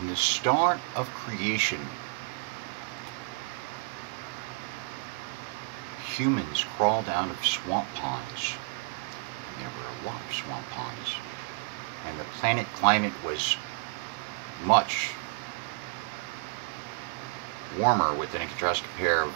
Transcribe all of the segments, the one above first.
in the start of creation, humans crawled out of swamp ponds. There were a lot of swamp ponds. And the planet climate was much warmer within a contrast compare of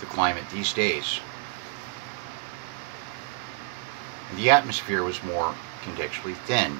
the climate these days. The atmosphere was more contextually thin.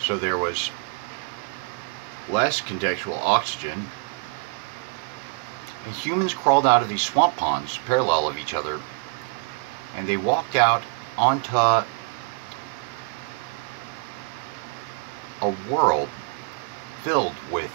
So there was less contextual oxygen. And humans crawled out of these swamp ponds parallel of each other and they walked out onto a world filled with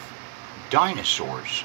dinosaurs.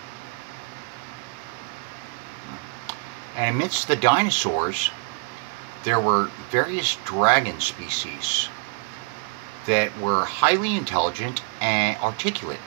And amidst the dinosaurs, there were various dragon species that were highly intelligent and articulate.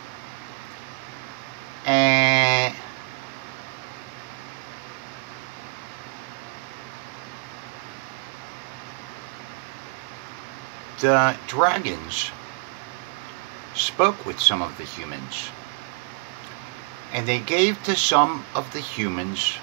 And the dragons spoke with some of the humans. And they gave to some of the humans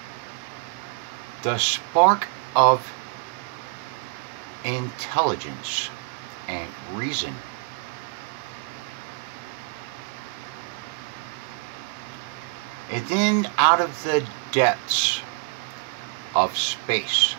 the spark of intelligence and reason. And then out of the depths of space,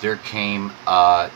there came a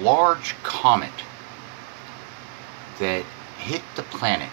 large comet that hit the planet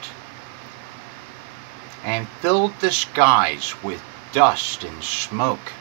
and filled the skies with dust and smoke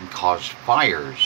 and caused fires.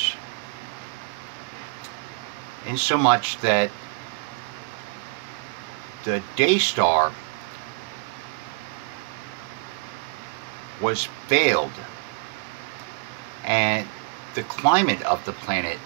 In so much that the day star was failed and the climate of the planet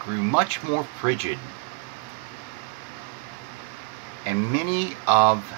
grew much more frigid and many of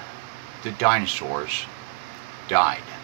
the dinosaurs died.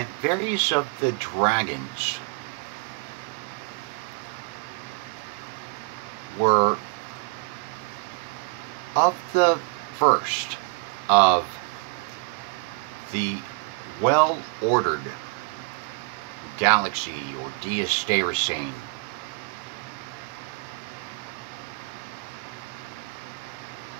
And various of the dragons were of the first of the well-ordered galaxy or Diastereocean.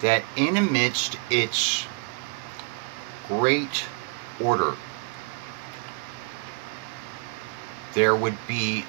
That in amidst its great order, there would be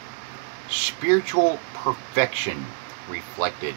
spiritual perfection reflected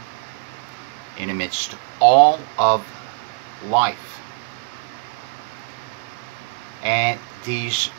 in amidst all of life. And these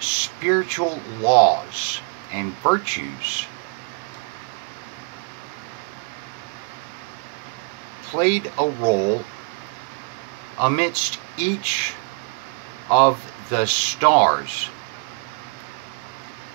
spiritual laws and virtues played a role amidst each of the stars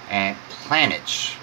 and planets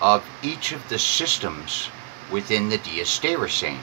of each of the systems within the Diastereocean.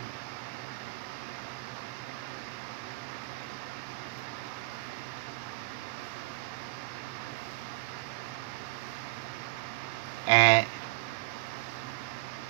And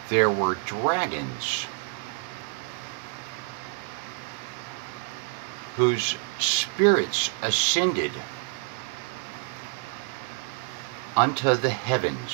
there were dragons whose spirits ascended unto the heavens.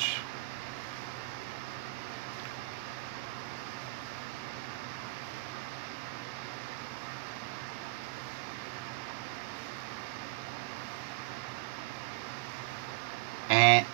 And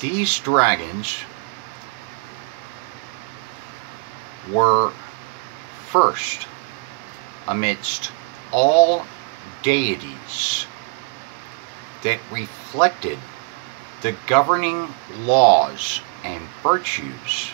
these dragons were first amidst all deities that reflected the governing laws and virtues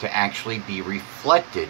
to actually be reflected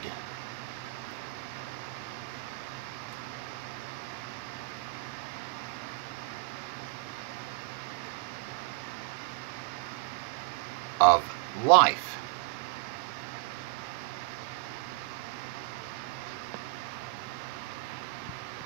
of life.